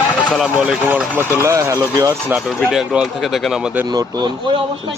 আসসালামু আলাইকুম রহমতুল্লাহ। হ্যালো ভিওয়ার্স নাটোর ভিডিও অ্যাগ্রোয়াল থেকে দেখেন আমাদের নতুন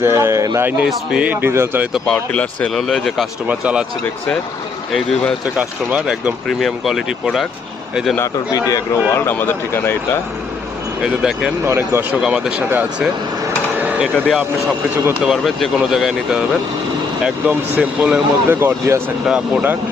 যে নাইন এইচপি ডিজেল চালিত পাওয়ার টিলার সেল হলে যে কাস্টমার চালাচ্ছে, দেখছে। এই দুই ভাই হচ্ছে কাস্টমার একদম প্রিমিয়াম কোয়ালিটি প্রোডাক্ট এই যে নাটোর বিডি অ্যাগ্রো ওয়ার্ল্ড আমাদের ঠিকানা এটা। এই যে দেখেন, অনেক দর্শক আমাদের সাথে আছে। এটা দিয়ে আপনি সব কিছু করতে পারবেন, যে কোনো জায়গায় নিতে পারবেন। একদম সিম্পলের মধ্যে গর্জিয়াস একটা প্রোডাক্ট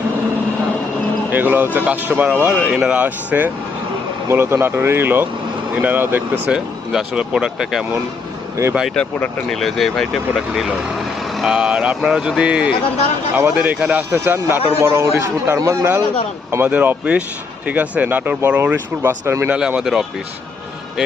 এগুলো হচ্ছে কাস্টমার আমার, এনারা আসছে মূলত নাটোরেরই লোক। এনারাও দেখতেছে যে আসলে প্রোডাক্টটা কেমন। এই ভাইটার প্রোডাক্টটা নিলে, যে এই ভাইটার প্রোডাক্ট নিল। আর আপনারা যদি আমাদের এখানে আসতে চান, নাটোর বড় হরিশপুর টার্মিনাল আমাদের অফিস ঠিক আছে? নাটোর বড় হরিশপুর বাস টার্মিনালে আমাদের অফিস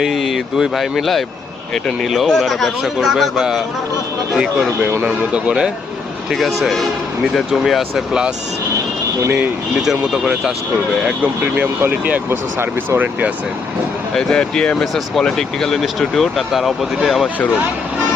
এই দুই ভাই মিলাই এটা নিল, ওনারা ব্যবসা করবে বা ই করবে ওনার মতো করে। ঠিক আছে? নিজের জমি আছে প্লাস উনি নিজের মতো করে চাষ করবে। একদম প্রিমিয়াম কোয়ালিটি এক বছর সার্ভিস ওয়ারেন্টি আছে। এই যে টিএমএসএস পলিটেকনিক্যাল ইনস্টিটিউট আর তার অপোজিটে আমার শোরুম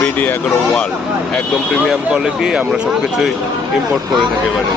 বিডি অ্যাগ্রো ওয়ার্ল্ড একদম প্রিমিয়াম কোয়ালিটি আমরা সব কিছুই ইম্পোর্ট করে থাকি এবারে।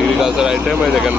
এগ্রিকালচার আইটেম এই দেখেন,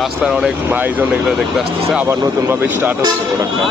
রাস্তার অনেক ভাইজন এগুলো দেখতে আসতেছে, আবার নতুনভাবে স্টার্ট হচ্ছে প্রোডাক্টটা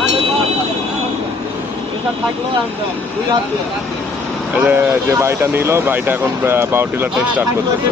যে ভাইটা নিল, ভাইটা এখন পাওয়ার টিলারটা স্টার্ট করতেছে।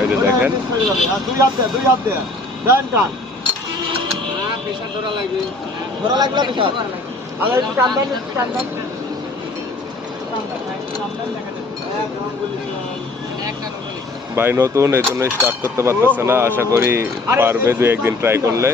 এই যে দেখেন। দুই হাত দুই হাত ধরা লাগবে আর একটু টান টান ভাই নতুন এই জন্য স্টার্ট করতে পারতেছে না। আশা করি পারবে দু একদিন ট্রাই করলে।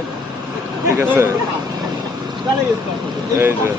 ঠিক আছে? এই যে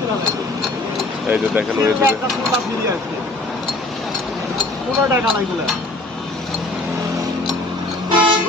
এই যে দেখেন ওই দিকে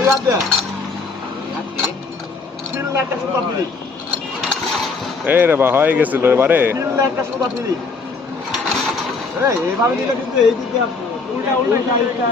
টাকা তিন লাখ সুতা ফ্রি এই রে বা হয়ে গেছিল এবারে। তিন লাখ টাকা সুতা ফ্রি এই এইভাবে নিলে কিন্তু এই দিকে উল্টা উল্টা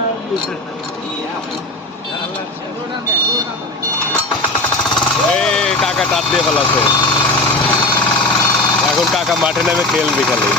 এই কাকা টাট দিয়ে ফেলাছে। এখন কাকা মাঠে নেমে খেলবি খালি।